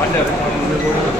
anderen Bewohnern.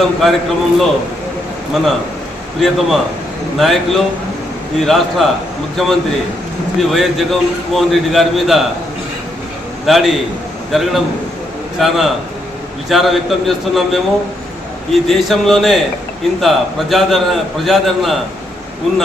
మేమంతా సిద్ధం కార్యక్రమంలో మన ప్రియతమ నాయకులు ఈ రాష్ట్ర ముఖ్యమంత్రి శ్రీ వైఎస్ జగన్మోహన్ రెడ్డి గారి మీద దాడి జరగడం చాలా విచారం వ్యక్తం చేస్తున్నాం మేము. ఈ దేశంలోనే ఇంత ప్రజాదరణ ప్రజాదరణ ఉన్న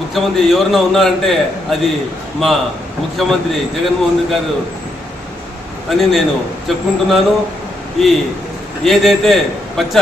ముఖ్యమంత్రి ఎవరైనా ఉన్నారంటే అది మా ముఖ్యమంత్రి జగన్మోహన్ రెడ్డి గారు అని నేను చెప్పుకుంటున్నాను. ఈ ఏదైతే పచ్చ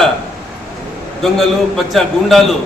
దొంగలు పచ్చ గుండాలు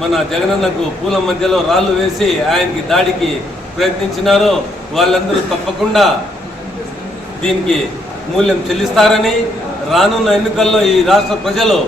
మన జగనన్నకు పూల మధ్యలో రాళ్ళు వేసి ఆయనకి దాడికి ప్రయత్నించినారో వాళ్ళందరూ తప్పకుండా దీనికి మూల్యం చెల్లిస్తారని రానున్న ఎన్నికల్లో ఈ రాష్ట్ర ప్రజలు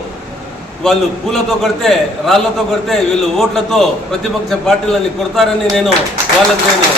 వాళ్ళు పూలతో కొడితే రాళ్ళతో కొడితే వీళ్ళు ఓట్లతో ప్రతిపక్ష పార్టీలని కొడతారని నేను వాళ్ళకు నేను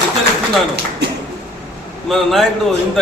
హెచ్చరిస్తున్నాను మన నాయకుడు ఇంత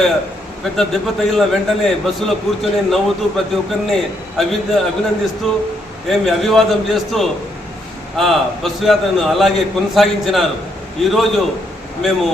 పెద్ద దెబ్బ తగిలిన వెంటనే బస్సులో కూర్చొని నవ్వుతూ ప్రతి ఒక్కరిని అభి అభినందిస్తూ ఏమి అభివాదం చేస్తూ ఆ బస్సు యాత్రను అలాగే కొనసాగించినారు. ఈరోజు మేము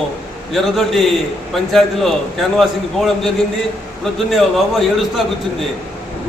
ఎర్రదొడ్డి పంచాయతీలో క్యాన్వాసింగ్ పోవడం జరిగింది. ప్రొద్దున్నే ఒక అవ్వ ఏడుస్తా కూర్చుంది.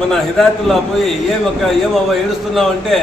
మన హిదాయతుల్లా పోయి ఏమక్క ఏమవ్వ ఏడుస్తున్నావు అంటే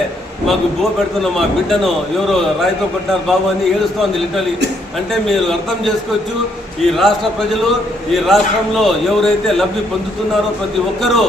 మాకు బో పెడుతున్న మా బిడ్డను ఎవరో రాయితో కొట్టినారు బాబు అని ఏడుస్తోంది లిటరలీ. అంటే మీరు అర్థం చేసుకోవచ్చు ఈ రాష్ట్ర ప్రజలు ఈ రాష్ట్రంలో ఎవరైతే లబ్ధి పొందుతున్నారో ప్రతి ఒక్కరూ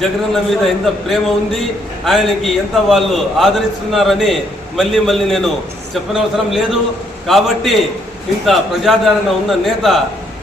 జగనన్న మీద ఎంత ప్రేమ ఉంది ఆయనకి ఎంత వాళ్ళు ఆదరిస్తున్నారని మళ్ళీ మళ్ళీ నేను చెప్పనవసరం లేదు. కాబట్టి ఇంత ప్రజాదరణ ఉన్న నేత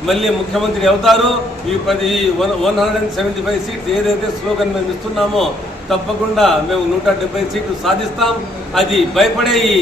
మళ్ళీ ముఖ్యమంత్రి అవుతారు. ఈ పది one one hundred and seventy five seats ఏదైతే స్లోగన్ మేము ఇస్తున్నామో తప్పకుండా మేము నూట డెబ్బై సీట్లు సాధిస్తాం. అది భయపడే ఈ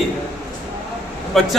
పచ్చ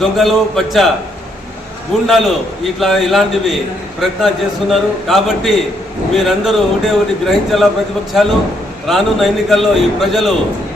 దొంగలు పచ్చ గుండాలు ఇట్లా ఇలాంటివి ప్రయత్నాలు చేస్తున్నారు. కాబట్టి మీరందరూ ఒకటే ఒకటి గ్రహించాలా ప్రతిపక్షాలు? రానున్న ఎన్నికల్లో ఈ ప్రజలు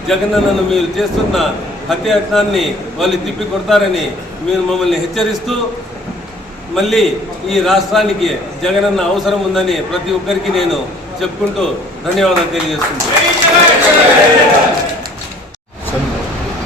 జగనన్నను మీరు చేస్తున్న హత్యాయత్నాన్ని వాళ్ళు తిప్పి కొడతారని మీరు మమ్మల్ని హెచ్చరిస్తూ మళ్ళీ ఈ రాష్ట్రానికి జగనన్న అవసరం ఉందని ప్రతి ఒక్కరికి నేను చెప్పుకుంటూ ధన్యవాదాలు తెలియజేస్తున్నాను.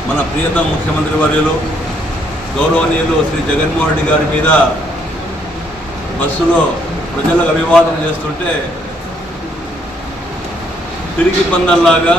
మన ప్రియత ముఖ్యమంత్రి వర్యులు గౌరవనీయులు శ్రీ జగన్మోహన్ రెడ్డి గారి మీద బస్సులో ప్రజలకు అభివాదం చేస్తుంటే తిరిగి పందల్లాగా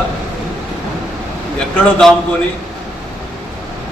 ఎక్కడో దాముకొని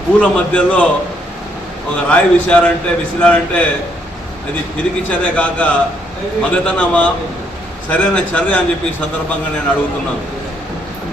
పూల మధ్యలో ఒక రాయి విసిరారంటే విసిరారంటే అది పిరికి చర్య కాక మగతనమా సరైన చర్య అని చెప్పి సందర్భంగా నేను అడుగుతున్నాను.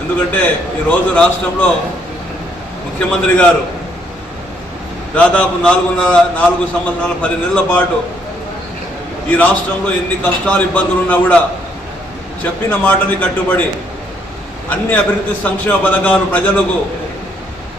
ఎందుకంటే ఈరోజు రాష్ట్రంలో ముఖ్యమంత్రి గారు దాదాపు నాలుగున్నర నాలుగు సంవత్సరాల పది నెలల పాటు ఈ రాష్ట్రంలో ఎన్ని కష్టాలు ఇబ్బందులు ఉన్నా కూడా చెప్పిన మాటని కట్టుబడి అన్ని అభివృద్ధి సంక్షేమ పథకాలు ప్రజలకు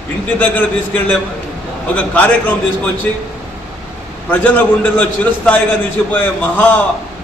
ఇంటి దగ్గర తీసుకెళ్ళే ఒక కార్యక్రమం తీసుకొచ్చి ప్రజల గుండెల్లో చిరస్థాయిగా నిలిచిపోయే మహా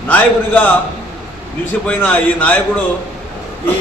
నాయకుడిగా నిలిచిపోయిన ఈ నాయకుడు ఈ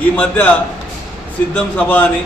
ఈ మధ్య సిద్ధం సభ అని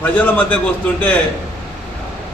ప్రజల మధ్యకు వస్తుంటే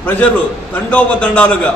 ప్రజలు తండోపతండాలుగా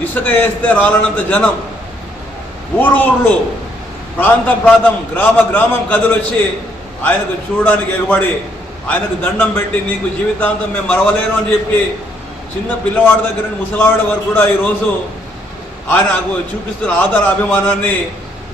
ఇసుక వేస్తే రాలనంత జనం. ఊరు ఊర్లు ప్రాంతం ప్రాంతం గ్రామ గ్రామం కదిలొచ్చి ఆయనకు చూడడానికి ఎగబడి ఆయనకు దండం పెట్టి నీకు జీవితాంతం మేము మరవలేను అని చెప్పి చిన్న పిల్లవాడి దగ్గర నుండి ముసలావాడి వరకు కూడా ఈరోజు ఆయనకు చూపిస్తున్న ఆధార అభిమానాన్ని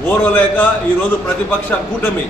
ఓరవలేక ఈరోజు ప్రతిపక్ష కూటమి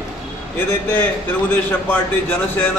ఏదైతే తెలుగుదేశం పార్టీ జనసేన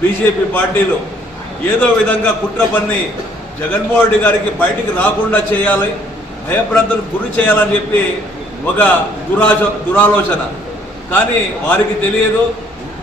బీజేపీ పార్టీలు ఏదో విధంగా కుట్ర పన్ని జగన్మోహన్ రెడ్డి గారికి బయటికి రాకుండా చేయాలి భయభ్రాంతులకు గురి చేయాలని చెప్పి ఒక దురాచ దురాలోచన. కానీ వారికి తెలియదు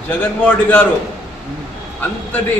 జగన్మోహన్ రెడ్డి గారు అంతటి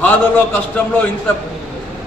బాధలో కష్టంలో ఇంత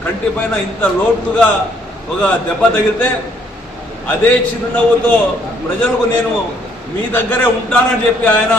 కంటిపైన ఇంత లోతుగా ఒక దెబ్బ తగిలితే అదే చిరునవ్వుతో ప్రజలకు నేను మీ దగ్గరే ఉంటానని చెప్పి ఆయన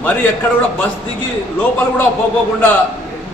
మరి ఎక్కడ కూడా బస్ దిగి లోపల కూడా పోకోకుండా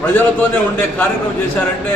ప్రజలతోనే ఉండే కార్యక్రమం చేశారంటే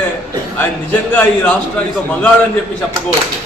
ఆయన నిజంగా ఈ రాష్ట్రానికి మగాడని చెప్పి చెప్పుకోవచ్చు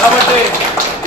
కాబట్టి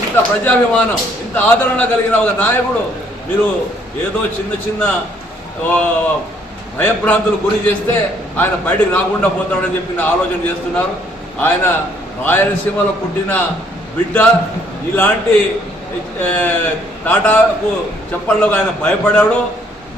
ఇంత ప్రజాభిమానం ఇంత ఆదరణ కలిగిన ఒక నాయకుడు మీరు ఏదో చిన్న చిన్న భయభ్రాంతులు గురి చేస్తే ఆయన బయటకు రాకుండా పోతాడని చెప్పి ఆలోచన చేస్తున్నారు. ఆయన రాయలసీమలో పుట్టిన బిడ్డ ఇలాంటి టాటాకు చెప్పడంలో ఆయన భయపడాడు.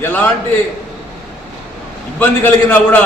ఎలాంటి ఇబ్బంది కలిగినా కూడా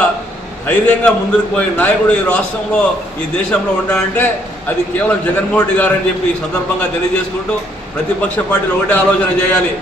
ధైర్యంగా ముందుకు పోయే నాయకుడు ఈ రాష్ట్రంలో ఈ దేశంలో ఉండాలంటే అది కేవలం జగన్మోహన్ రెడ్డి గారు అని చెప్పి ఈ సందర్భంగా తెలియజేసుకుంటూ ప్రతిపక్ష పార్టీలు ఒకటే ఆలోచన చేయాలి.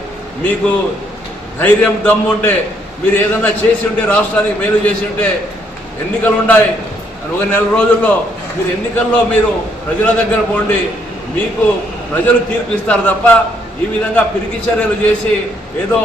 మీకు ధైర్యం దమ్ము ఉంటే మీరు ఏదన్నా చేసి ఉంటే రాష్ట్రానికి మేలు చేసి ఉంటే ఎన్నికలు ఉన్నాయి ఒక నెల రోజుల్లో మీరు ఎన్నికల్లో మీరు ప్రజల దగ్గర పోండి. మీకు ప్రజలు తీర్పు ఇస్తారు తప్ప ఈ విధంగా పిరికి చర్యలు చేసి ఏదో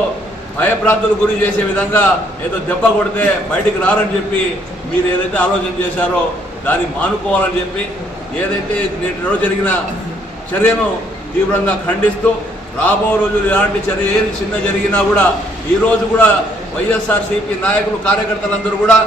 భయప్రాంతులు గురి చేసే విధంగా ఏదో దెబ్బ కొడితే బయటికి రారని చెప్పి మీరు ఏదైతే ఆలోచన చేశారో దాన్ని మానుకోవాలని చెప్పి ఏదైతే నేటి రోజు జరిగిన చర్యను తీవ్రంగా ఖండిస్తూ రాబో రోజులు ఎలాంటి చర్య ఏది చిన్న జరిగినా కూడా ఈరోజు కూడా వైఎస్ఆర్సీపీ నాయకులు కార్యకర్తలందరూ కూడా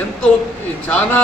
ఎంతో చాలా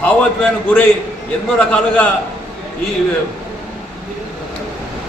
భావోద్వేగానికి గురై ఎన్నో రకాలుగా ఈ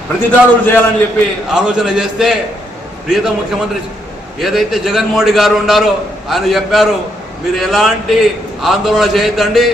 ప్రతిదాడులు చేయాలని చెప్పి ఆలోచన చేస్తే ప్రియత ముఖ్యమంత్రి ఏదైతే జగన్మోహన్ గారు ఉన్నారో ఆయన చెప్పారు మీరు ఎలాంటి ఆందోళన చేయొద్దండి.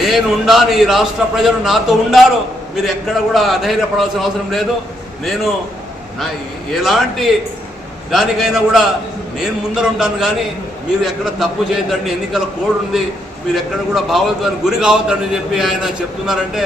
నేను ఉండాను ఈ రాష్ట్ర ప్రజలు నాతో ఉండారు. మీరు ఎక్కడ కూడా అధైర్యపడాల్సిన అవసరం లేదు. నేను నా ఎలాంటి దానికైనా కూడా నేను ముందర ఉంటాను కానీ మీరు ఎక్కడ తప్పు చేయొద్దండి. ఎన్నికల కోడ్ ఉంది. మీరు ఎక్కడ కూడా భావోద్వానికి గురి కావద్దని చెప్పి ఆయన చెప్తున్నారంటే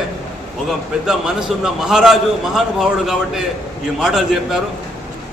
ఒక పెద్ద మనసున్న మహారాజు మహానుభావుడు కాబట్టి ఈ మాటలు చెప్పారు.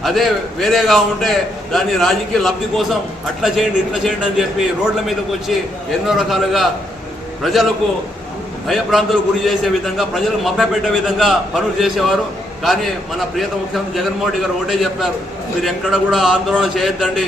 అదే వేరేగా ఉంటే దాన్ని రాజకీయ లబ్ధి కోసం అట్లా చేయండి ఇట్లా చేయండి అని చెప్పి రోడ్ల మీదకి వచ్చి ఎన్నో రకాలుగా ప్రజలకు భయభ్రాంతులు గురి చేసే విధంగా ప్రజలకు మభ్యపెట్టే విధంగా పనులు చేసేవారు. కానీ మన ప్రియత ముఖ్యమంత్రి జగన్మోహన్ రెడ్డి గారు ఒకటే చెప్పారు మీరు ఎక్కడ కూడా ఆందోళన చేయొద్దండి.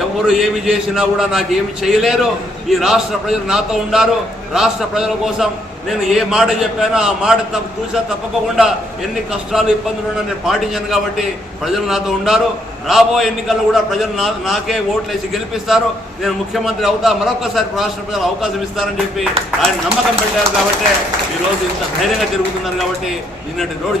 ఎవరు ఏమి చేసినా కూడా నాకు ఏమి చేయలేరు. ఈ రాష్ట్ర ప్రజలు నాతో ఉన్నారు. రాష్ట్ర ప్రజల కోసం నేను ఏ మాట చెప్పానో ఆ మాట తప్ప చూసా తప్పకుండా ఎన్ని కష్టాలు ఇబ్బందులు ఉన్నా నేను పాటించాను కాబట్టి ప్రజలు నాతో ఉండారు. రాబోయే ఎన్నికల్లో కూడా ప్రజలు నా నాకే ఓట్లేసి గెలిపిస్తారు. నేను ముఖ్యమంత్రి అవుతా మరొకసారి రాష్ట్ర ప్రజలు అవకాశం ఇస్తారని చెప్పి ఆయన నమ్మకం పెట్టారు కాబట్టి ఈరోజు ఇంత ధైర్యంగా తిరుగుతున్నారు కాబట్టి నిన్నటి రోజు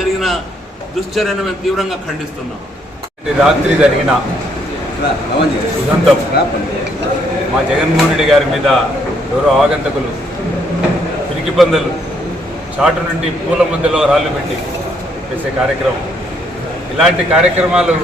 జరిగిన దుశ్చర్యను మేము తీవ్రంగా ఖండిస్తున్నాం. రాత్రి జరిగిన ఉదంతం మా జగన్మోహన్ రెడ్డి గారి మీద ఎవరో ఆగంతకులు పిరికి చాటు నుండి పూల మధ్యలో రాళ్ళు పెట్టి చేసే కార్యక్రమం. ఇలాంటి కార్యక్రమాలు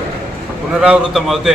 పునరావృతం అవుతే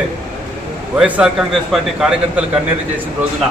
వైఎస్ఆర్ కాంగ్రెస్ పార్టీ కార్యకర్తలు కన్నీరు చేసిన రోజున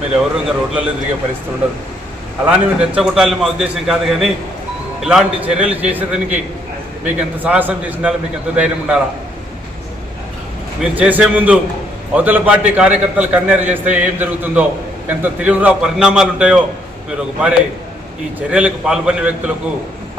మీరు ఎవరు ఇంకా రోడ్లలో తిరిగే పరిస్థితి ఉండదు. అలానే మీరు రెచ్చగొట్టాలని మా ఉద్దేశం కాదు కానీ ఇలాంటి చర్యలు చేసేదానికి మీకు ఎంత సాహసం చేసిండాలి మీకు ఎంత ధైర్యం ఉండాలా? మీరు చేసే ముందు అవతల పార్టీ కార్యకర్తలు కన్నేరు చేస్తే ఏం జరుగుతుందో ఎంత తీవ్ర పరిణామాలు ఉంటాయో మీరు ఒకసారి ఈ చర్యలకు పాల్పడిన వ్యక్తులకు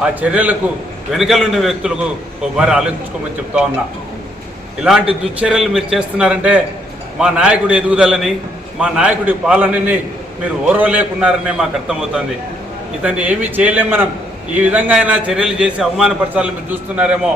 ఆ చర్యలకు వెనుకలున్న వ్యక్తులకు ఒకసారి ఆలోచించుకోమని చెప్తా ఉన్నా. ఇలాంటి దుశ్చర్యలు మీరు చేస్తున్నారంటే మా నాయకుడి ఎదుగుదలని మా నాయకుడి పాలనని మీరు ఓర్వలేకున్నారనే మాకు అర్థమవుతుంది. ఇతన్ని ఏమీ చేయలేం మనం. ఈ విధంగా అయినా చర్యలు చేసి అవమానపరచాలని మీరు చూస్తున్నారేమో.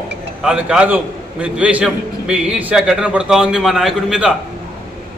అది కాదు మీ ద్వేషం మీ ఈర్ష్య ఘటన పడుతూ ఉంది మా నాయకుడి మీద.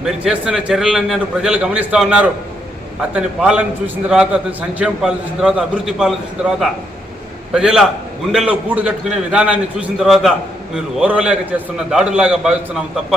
మీరు చేస్తున్న చర్యలను నేను ప్రజలు గమనిస్తూ ఉన్నారు. అతని పాలన చూసిన తర్వాత అతని సంక్షేమ పాలన చూసిన తర్వాత అభివృద్ధి పాలన చూసిన తర్వాత ప్రజల గుండెల్లో గూడు కట్టుకునే విధానాన్ని చూసిన తర్వాత మీరు ఓర్వలేక చేస్తున్న దాడుల్లాగా భావిస్తున్నాం తప్ప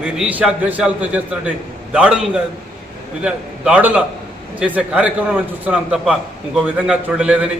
మీరు ఈర్ష్యా దేశాలతో చేస్తున్నట్టు దాడులు దాడుల చేసే కార్యక్రమం అని చూస్తున్నాం తప్ప ఇంకో విధంగా చూడలేదని.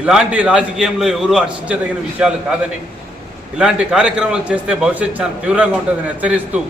ఇలాంటి రాజకీయంలో ఎవరూ హర్షించదగిన విషయాలు కాదని. ఇలాంటి కార్యక్రమాలు చేస్తే భవిష్యత్ చాలా తీవ్రంగా ఉంటుందని హెచ్చరిస్తూ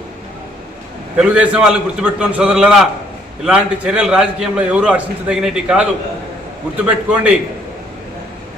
తెలుగుదేశం వాళ్ళు గుర్తుపెట్టుకుని సోదరులరా. ఇలాంటి చర్యలు రాజకీయంలో ఎవరూ హర్షించదగినవి కాదు. గుర్తుపెట్టుకోండి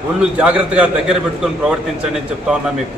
ఒళ్ళు జాగ్రత్తగా దగ్గర పెట్టుకొని ప్రవర్తించండి అని చెప్తా ఉన్నా మీకు.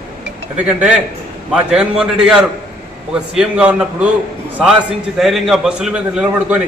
ఎందుకంటే మా జగన్మోహన్ రెడ్డి గారు ఒక సీఎంగా ఉన్నప్పుడు సాహసించి ధైర్యంగా బస్సుల మీద నిలబడుకొని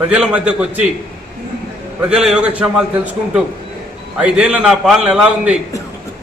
ప్రజల మధ్యకు వచ్చి ప్రజల యోగక్షేమాలు తెలుసుకుంటూ ఐదేళ్ళ నా పాలన ఎలా ఉంది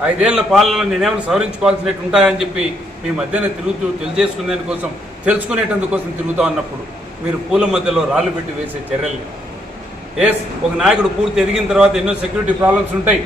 ఐదేళ్ళ పాలనలో నేనేమైనా సవరించుకోవాల్సినట్టు ఉంటాయని చెప్పి మీ మధ్యన తిరుగుతూ తెలియజేసుకునేందుకోసం తెలుసుకునేటందుకోసం తిరుగుతా ఉన్నప్పుడు మీరు పూల మధ్యలో రాళ్ళు పెట్టి వేసే చర్యల్ని. ఎస్ ఒక నాయకుడు పూర్తి ఎదిగిన తర్వాత ఎన్నో సెక్యూరిటీ ప్రాబ్లమ్స్ ఉంటాయి.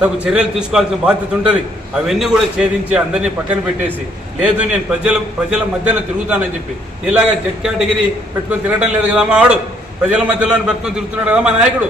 తగు చర్యలు తీసుకోవాల్సిన బాధ్యత ఉంటుంది. అవన్నీ కూడా ఛేదించి అందరినీ పక్కన పెట్టేసి లేదు నేను ప్రజల ప్రజల మధ్యలో తిరుగుతానని చెప్పి ఇలాగా జెడ్ కేటగిరీ పెట్టుకొని తిరగడం లేదు కదా మా వాడు. ప్రజల మధ్యలో పెట్టుకొని తిరుగుతున్నాడు కదా మా నాయకుడు.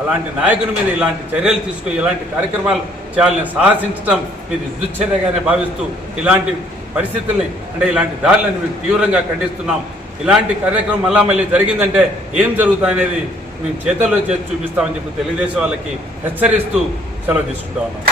అలాంటి నాయకుని మీద ఇలాంటి చర్యలు తీసుకొని ఇలాంటి కార్యక్రమాలు చేయాలని సాహసించడం ఇది దుశ్చర్యగానే భావిస్తూ ఇలాంటి పరిస్థితుల్ని అంటే ఇలాంటి దారులను మేము తీవ్రంగా ఖండిస్తున్నాం. ఇలాంటి కార్యక్రమం మళ్ళా మళ్ళీ జరిగిందంటే ఏం జరుగుతాయనేది మేము చేతల్లో చేసి చూపిస్తామని చెప్పి తెలుగుదేశం వాళ్ళకి హెచ్చరిస్తూ సెలవు తీసుకుంటా ఉన్నాం.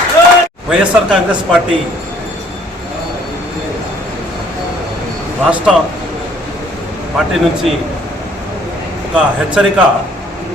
వైఎస్ఆర్ కాంగ్రెస్ పార్టీ రాష్ట్ర పార్టీ నుంచి ఒక హెచ్చరిక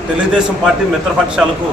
తెలుగుదేశం పార్టీ మిత్రపక్షాలకు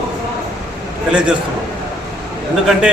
తెలియజేస్తున్నాం. ఎందుకంటే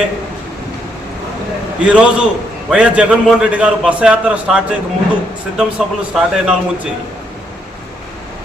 ఈరోజు వైఎస్ జగన్మోహన్ రెడ్డి గారు బస్సు యాత్ర స్టార్ట్ చేయక ముందు సిద్ధం సభలు స్టార్ట్ అయిన నుంచి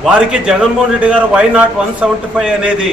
వారికి జగన్మోహన్ రెడ్డి గారు why not one seventy five అనేది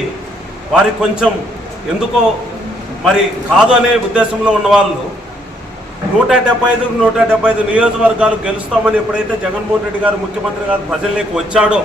వారికి కొంచెం ఎందుకో మరి కాదు అనే ఉద్దేశంలో ఉన్నవాళ్ళు నూట డెబ్బై ఐదు నూట డెబ్బై ఐదు నియోజకవర్గాలు గెలుస్తామని ఎప్పుడైతే జగన్మోహన్ రెడ్డి గారు ముఖ్యమంత్రి గారు ప్రజల్లోకి వచ్చాడో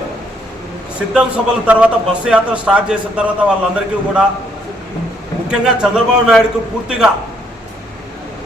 సిద్ధం సభల తర్వాత బస్సు యాత్ర స్టార్ట్ చేసిన తర్వాత వాళ్ళందరికీ కూడా ముఖ్యంగా చంద్రబాబు నాయుడుకు పూర్తిగా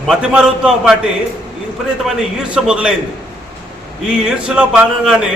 మతిమరుతో పాటి విపరీతమైన ఈర్ష మొదలైంది. ఈ ఈర్షలో భాగంగానే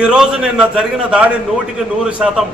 ఈరోజు నిన్న జరిగిన దాడి నూటికి నూరు శాతం.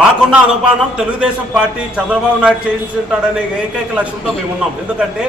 మాకున్న అనుమానం తెలుగుదేశం పార్టీ చంద్రబాబు నాయుడు చేయించుంటాడనే ఏకైక లక్ష్యంతో మేము ఉన్నాం. ఎందుకంటే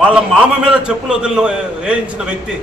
వాళ్ళ మామ మీద చెప్పులు వదిలిన వేయించిన వ్యక్తి.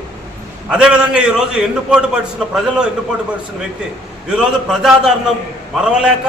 అదేవిధంగా ఈరోజు ఎన్నుపోటు పడుచున్న ప్రజలు ఎన్నుపోటు పడుచున్న వ్యక్తి. ఈరోజు ప్రజాదరణం మరవలేక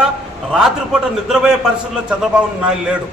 రాత్రిపూట నిద్రపోయే పరిస్థితుల్లో చంద్రబాబు నాయుడు లేడు.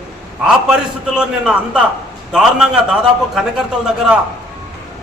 ఆ పరిస్థితుల్లో నిన్న అంతా దారుణంగా దాదాపు కనకర్తల దగ్గర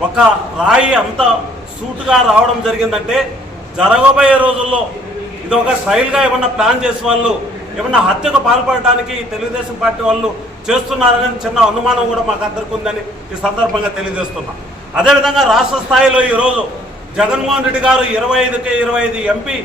ఒక రాయి అంత సూటుగా రావడం జరిగిందంటే జరగబోయే రోజుల్లో ఇది ఒక స్టైల్గా ఏమన్నా ప్లాన్ చేసే వాళ్ళు ఏమన్నా హత్యకు పాల్పడటానికి ఈ తెలుగుదేశం పార్టీ వాళ్ళు చేస్తున్నారని చిన్న అనుమానం కూడా మాకు అందరికి ఉందని ఈ సందర్భంగా తెలియజేస్తున్నా. అదేవిధంగా రాష్ట్ర స్థాయిలో ఈరోజు జగన్మోహన్ రెడ్డి గారు ఇరవై ఐదుకి ఇరవై ఐదు ఎంపీ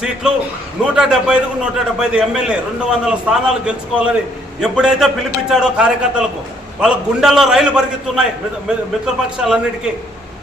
సీట్లు నూట డెబ్బై ఐదుకు నూట డెబ్బై ఐదు ఎమ్మెల్యే రెండు వందల స్థానాలు గెలుచుకోవాలని ఎప్పుడైతే పిలిపించాడో కార్యకర్తలకు వాళ్ళ గుండెల్లో రైలు పరిగెత్తున్నాయి మిత్ర- మిత్రపక్షాలన్నిటికీ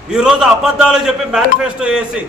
ఈరోజు అబద్ధాలు చెప్పి మేనిఫెస్టో వేసి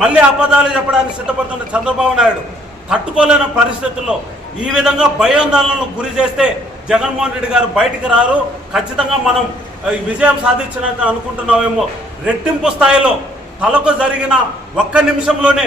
మళ్ళీ అబద్ధాలు చెప్పడానికి సిద్ధపడుతున్న చంద్రబాబు నాయుడు తట్టుకోలేని పరిస్థితుల్లో ఈ విధంగా భయాందోళనలకు గురి చేస్తే జగన్మోహన్ రెడ్డి గారు బయటికి రారు. ఖచ్చితంగా మనం ఈ విజయం సాధించినట్టు అనుకుంటున్నామేమో. రెట్టింపు స్థాయిలో తలకు జరిగిన ఒక్క నిమిషంలోనే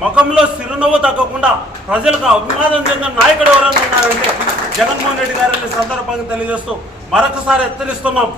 ముఖంలో చిరునవ్వు తగ్గకుండా ప్రజలకు అభిమానం చెందిన నాయకుడు ఎవరైనా ఉన్నారంటే జగన్మోహన్ రెడ్డి గారిని సందర్భంగా తెలియజేస్తూ మరొకసారి హెచ్చరిస్తున్నాం.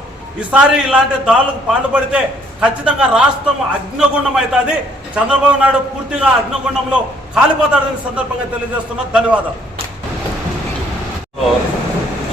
ఈసారి ఇలాంటి దాడులకు పాల్పడితే ఖచ్చితంగా రాష్ట్రం అగ్నిగుండం అవుతుంది. చంద్రబాబు నాయుడు పూర్తిగా అగ్నిగుండంలో కాలిపోతాడని సందర్భంగా తెలియజేస్తున్నా ధన్యవాదాలు.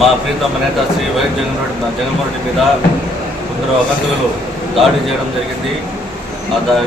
మా ప్రీతమ్మ నేత శ్రీ వైఎస్ జగన్మోహన్ రెడ్డి జగన్మోహన్ రెడ్డి మీద కొందరు అభ్యర్థులు దాడి చేయడం జరిగింది.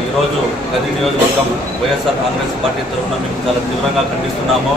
ఈరోజు గది నియోజకవర్గం వైఎస్ఆర్ కాంగ్రెస్ పార్టీ తరఫున మేము చాలా తీవ్రంగా ఖండిస్తున్నాము.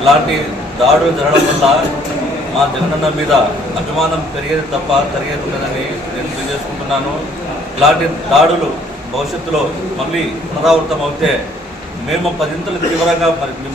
ఇలాంటి దాడులు జరగడం వల్ల మా జగనన్న మీద అభిమానం పెరిగేది తప్ప తరిగేది ఉండదని నేను తెలియజేసుకుంటున్నాను. ఇలాంటి దాడులు భవిష్యత్తులో మళ్ళీ పునరావృతం అవుతే మేము పదింతలు తీవ్రంగా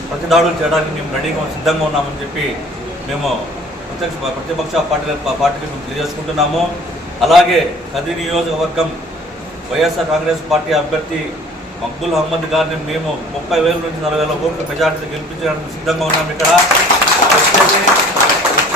ప్రతి దాడులు చేయడానికి మేము రెడీగా సిద్ధంగా ఉన్నామని చెప్పి మేము ప్రత్యక్ష ప్రతిపక్ష పార్టీల పార్టీకి మేము తెలియజేసుకుంటున్నాము. అలాగే కది నియోజకవర్గం వైఎస్ఆర్ కాంగ్రెస్ పార్టీ అభ్యర్థి మక్బుల్ అహ్మద్ గారిని మేము ముప్పై వేల నుంచి నలభై వేల ఓట్ల మెజార్టీతో గెలిపించడానికి సిద్ధంగా ఉన్నాం ఇక్కడ.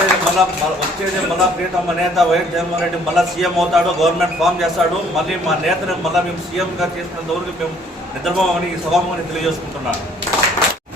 వచ్చేది వచ్చేది మళ్ళా వచ్చేది మళ్ళా ప్రీతమ్మ నేత వైఎస్ జగన్మోహన్ రెడ్డి మళ్ళీ సీఎం అవుతాడు గవర్నమెంట్ ఫామ్ చేస్తాడు. మళ్ళీ మా నేతని మళ్ళీ మేము సీఎంగా చేసినంత వరకు మేము నిద్రపోమని ఈ సభాముఖని తెలియజేసుకుంటున్నాను.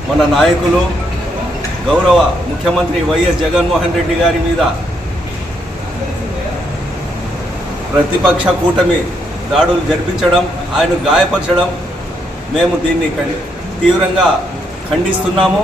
మన నాయకులు గౌరవ ముఖ్యమంత్రి వైఎస్ జగన్మోహన్ రెడ్డి గారి మీద ప్రతిపక్ష కూటమి దాడులు జరిపించడం ఆయన గాయపరచడం మేము దీన్ని తీవ్రంగా ఖండిస్తున్నాము.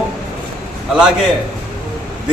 అలాగే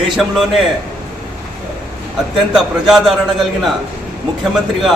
దేశంలోనే అత్యంత ప్రజాదరణ కలిగిన ముఖ్యమంత్రిగా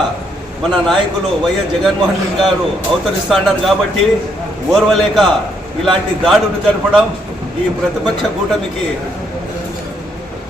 మన నాయకులు వైఎస్ జగన్మోహన్ రెడ్డి గారు అవతరిస్తున్నారు కాబట్టి ఓర్వలేక ఇలాంటి దాడులు జరపడం ఈ ప్రతిపక్ష కూటమికి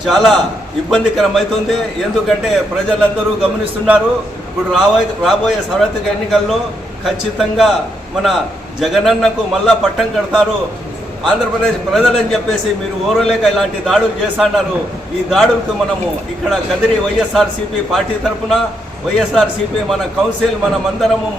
చాలా ఇబ్బందికరమవుతుంది ఎందుకంటే ప్రజలందరూ గమనిస్తున్నారు ఇప్పుడు రాబోయే రాబోయే సార్వత్రిక ఎన్నికల్లో ఖచ్చితంగా మన జగనన్నకు మళ్ళా పట్టం కడతారు ఆంధ్రప్రదేశ్ ప్రజలని చెప్పేసి మీరు ఓరలేక ఇలాంటి దాడులు చేస్తున్నారు ఈ దాడులకు మనము ఇక్కడ కదిరి వైఎస్ఆర్సీపీ పార్టీ తరఫున వైఎస్ఆర్సీపీ మన కౌన్సిల్ మనమందరము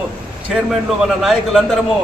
చైర్మన్లు మన నాయకులందరము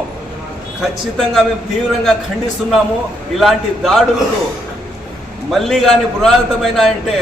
ఖచ్చితంగా మేము తీవ్రంగా ఖండిస్తున్నాము. ఇలాంటి దాడులకు మళ్ళీ కానీ పురాతమైన అంటే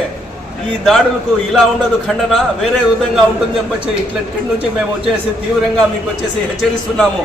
ఈ దాడులకు ఇలా ఉండదు ఖండన వేరే విధంగా ఉంటుంది చెప్పచ్చు. ఇట్ల నుంచి మేము వచ్చేసి తీవ్రంగా మీకు వచ్చేసి హెచ్చరిస్తున్నాము.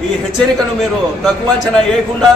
ఈ హెచ్చరికను మీరు తక్కువ అంచనా వేయకుండా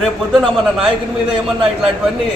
రేపు పొద్దున మన నాయకుని మీద ఏమన్నా ఇట్లాంటివన్నీ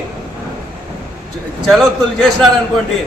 చలోక్తులు చేసినారనుకోండి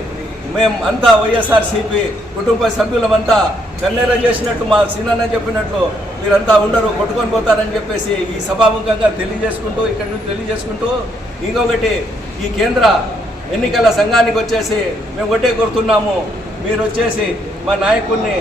మేము అంతా వైఎస్ఆర్సీపీ కుటుంబ సభ్యులమంతా కన్నెర చేసినట్టు మా సీనన్న చెప్పినట్లు మీరంతా ఉండరు కొట్టుకొని పోతారని చెప్పేసి ఈ సభాముఖంగా తెలియజేసుకుంటూ ఇక్కడి నుంచి తెలియజేసుకుంటూ ఇంకొకటి ఈ కేంద్ర ఎన్నికల సంఘానికి వచ్చేసి మేము ఒకటే కోరుతున్నాము మీరు వచ్చేసి మా నాయకుడిని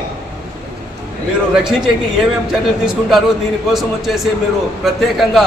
మీరు రక్షించేకి ఏమేమి చర్యలు తీసుకుంటారు దీనికోసం వచ్చేసి మీరు ప్రత్యేకంగా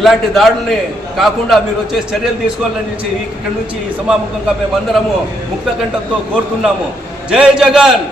ఇలాంటి దాడుల్ని కాకుండా మీరు వచ్చే చర్యలు తీసుకోవాలని చెప్పి ఇక్కడి నుంచి ఈ సమాముఖంగా మేమందరము ముక్త కంఠంతో కోరుతున్నాము. జై జగన్!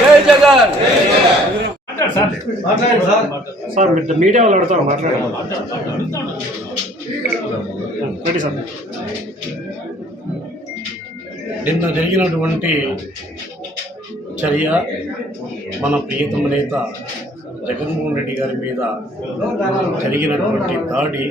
జై జగన్! సార్. మీడియా వాళ్ళు అడుగుతారు? మాట్లాడండి. Ready sir. నిన్న జరిగినటువంటి చర్య మన ప్రియతమ నేత జగన్మోహన్ రెడ్డి గారి మీద జరిగినటువంటి దాడి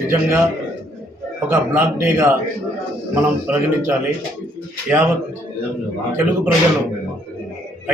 నిజంగా ఒక బ్లాక్ డేగా మనం పరిగణించాలి. యావత్ తెలుగు ప్రజలు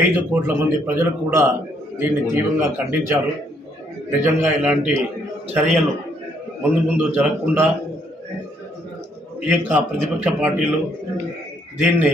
ఐదు కోట్ల మంది ప్రజలు కూడా దీన్ని తీవ్రంగా ఖండించారు. నిజంగా ఇలాంటి చర్యలు ముందు ముందు జరగకుండా ఈ యొక్క ప్రతిపక్ష పార్టీలు దీన్ని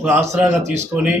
ఒక ఆసరాగా తీసుకొని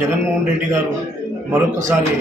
జగన్మోహన్ రెడ్డి గారు మరొకసారి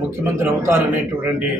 ముఖ్యమంత్రి అవుతారనేటువంటి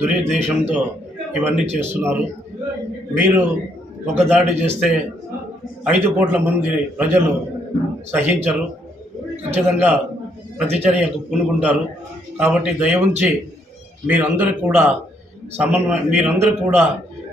దురుద్దేశంతో ఇవన్నీ చేస్తున్నారు. మీరు ఒక దాడి చేస్తే ఐదు కోట్ల మంది ప్రజలు సహించరు. ఖచ్చితంగా ప్రతిచర్యకు పూనుకుంటారు. కాబట్టి దయ ఉంచి మీరందరూ కూడా సమన్వయం మీరందరూ కూడా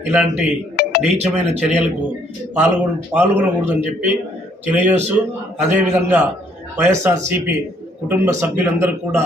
ఇలాంటి నీచమైన చర్యలకు పాల్గొన పాల్గొనకూడదని చెప్పి తెలియజేస్తూ అదేవిధంగా వైఎస్ఆర్సీపీ కుటుంబ సభ్యులందరూ కూడా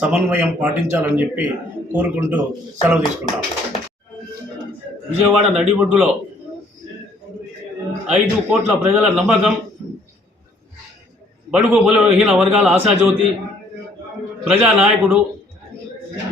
సమన్వయం పాటించాలని చెప్పి కోరుకుంటూ సెలవు తీసుకుంటాం. విజయవాడ నడిబొడ్డులో ఐదు కోట్ల ప్రజల నమ్మకం బడుగు బలహీన వర్గాల ఆశాజ్యోతి ప్రజానాయకుడు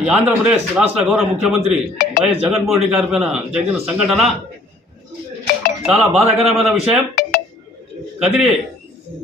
ఈ ఆంధ్రప్రదేశ్ రాష్ట్ర గౌరవ ముఖ్యమంత్రి వైఎస్ జగన్మోహన్ రెడ్డి గారి పైన జరిగిన సంఘటన చాలా బాధాకరమైన విషయం. కదిరి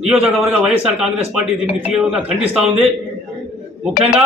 నియోజకవర్గ వైఎస్ఆర్ కాంగ్రెస్ పార్టీ దీన్ని తీవ్రంగా ఖండిస్తూ ఉంది. ముఖ్యంగా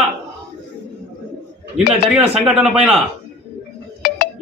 నిన్న జరిగిన సంఘటన పైన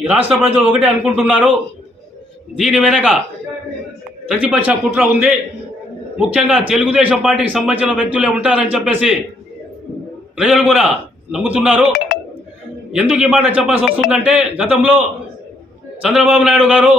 ఈ రాష్ట్ర ప్రజలు ఒకటే అనుకుంటున్నారు. దీని వెనక ప్రతిపక్ష కుట్ర ఉంది. ముఖ్యంగా తెలుగుదేశం పార్టీకి సంబంధించిన వ్యక్తులే ఉంటారని చెప్పేసి ప్రజలు కూడా నమ్ముతున్నారు. ఎందుకు ఈ మాట చెప్పాల్సి వస్తుందంటే గతంలో చంద్రబాబు నాయుడు గారు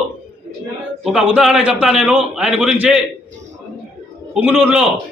ఒక ఉదాహరణ చెప్తా నేను. ఆయన గురించి పుంగునూరులో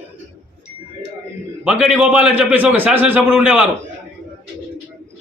బగ్గడి గోపాల్ అని చెప్పేసి ఒక శాసనసభ్యుడు ఉండేవారు.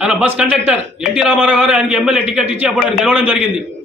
ఆయన బస్ కండక్టర్ ఎన్టీ రామారావు గారు ఆయనకి ఎమ్మెల్యే టికెట్ ఇచ్చి అప్పుడు ఆయన గెలవడం జరిగింది.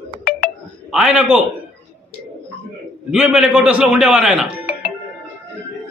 ఆయనకు న్యూ ఎమ్మెల్యే క్వార్టర్స్లో ఉండేవారు ఆయన.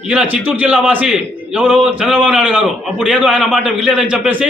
ఈయన చిత్తూరు జిల్లా వాసి ఎవరు? చంద్రబాబు నాయుడు గారు. అప్పుడు ఏదో ఆయన మాట వినలేదని చెప్పేసి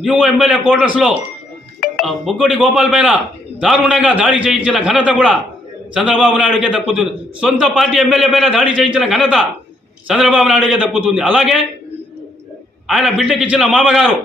న్యూ ఎమ్మెల్యే క్వార్టర్స్లో బొగ్గొడి గోపాల్ పైన దారుణంగా దాడి చేయించిన ఘనత కూడా చంద్రబాబు నాయుడుకే దక్కుతుంది. సొంత పార్టీ ఎమ్మెల్యే పైన దాడి చేయించిన ఘనత చంద్రబాబు నాయుడుకే దక్కుతుంది. అలాగే ఆయన బిడ్డకి ఇచ్చిన మామగారు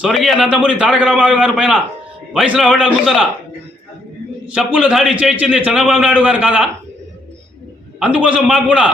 స్వర్గీయ నందమూరి తారక రామారావు గారి పైన వైస్రావ్ హోటల్ ముందర చెప్పులు దాడి చేయించింది చంద్రబాబు నాయుడు గారు కాదా? అందుకోసం మాకు కూడా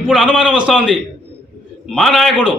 ఇప్పుడు అనుమానం వస్తూ ఉంది మా నాయకుడు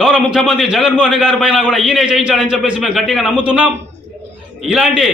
గౌరవ ముఖ్యమంత్రి జగన్మోహన్ గారి పైన కూడా ఈయనే చేయించాడని చెప్పేసి మేము గట్టిగా నమ్ముతున్నాం. ఇలాంటి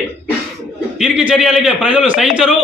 తిరిగి చర్యలకి ప్రజలు సహించరు.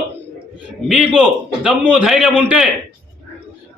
మీకు దమ్ము ధైర్యం ఉంటే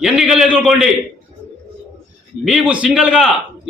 ఎన్నికలు ఎదుర్కోండి. మీకు సింగిల్గా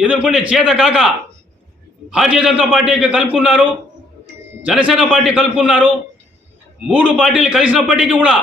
ఎదుర్కొనే చేత కాక భారతీయ జనతా పార్టీకి కలుపుకున్నారు జనసేన పార్టీ కలుపుకున్నారు మూడు పార్టీలు కలిసినప్పటికీ కూడా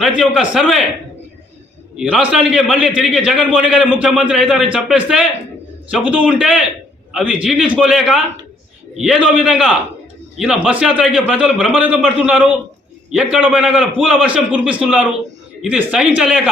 ప్రతి ఒక్క సర్వే ఈ రాష్ట్రానికి మళ్ళీ తిరిగి జగన్మోహన్ గారి ముఖ్యమంత్రి అవుతారని చెప్పేస్తే చెబుతూ ఉంటే అవి జీర్ణించుకోలేక ఏదో విధంగా ఈయన బస్ యాత్రకి ప్రజలు బ్రహ్మరథం పడుతున్నారు. ఎక్కడ పోయినా గల పూల వర్షం కురిపిస్తున్నారు. ఇది సహించలేక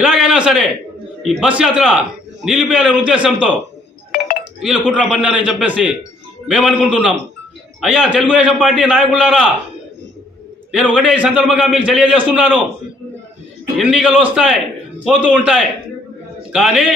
ఎలాగైనా సరే ఈ బస్ యాత్ర నిలిపేయాలనే ఉద్దేశంతో వీళ్ళు కుట్ర పన్నారని చెప్పేసి మేము అనుకుంటున్నాం అయ్యా తెలుగుదేశం పార్టీ నాయకులారా నేను ఒకటే ఈ సందర్భంగా మీకు తెలియజేస్తున్నాను. ఎన్నికలు వస్తాయి పోతూ ఉంటాయి. కానీ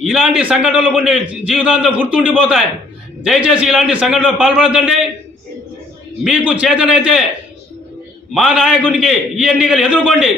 ఇలాంటి సంఘటనలు కొన్ని జీవితాంతం గుర్తుండిపోతాయి. దయచేసి ఇలాంటి సంఘటనలు పాల్పడద్దండి. మీకు చేతనైతే మా నాయకునికి ఈ ఎన్నికలు ఎదుర్కోండి.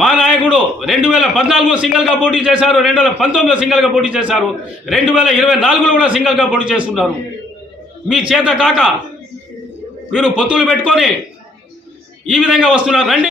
మా నాయకుడు రెండు వేల పద్నాలుగులో సింగిల్గా పోటీ చేశారు రెండు వేల పంతొమ్మిదిలో సింగిల్గా పోటీ చేశారు రెండు వేల ఇరవై నాలుగులో కూడా సింగిల్గా పోటీ చేస్తున్నారు. మీ చేత కాక మీరు పొత్తులు పెట్టుకొని ఈ విధంగా వస్తున్నారు. రండి.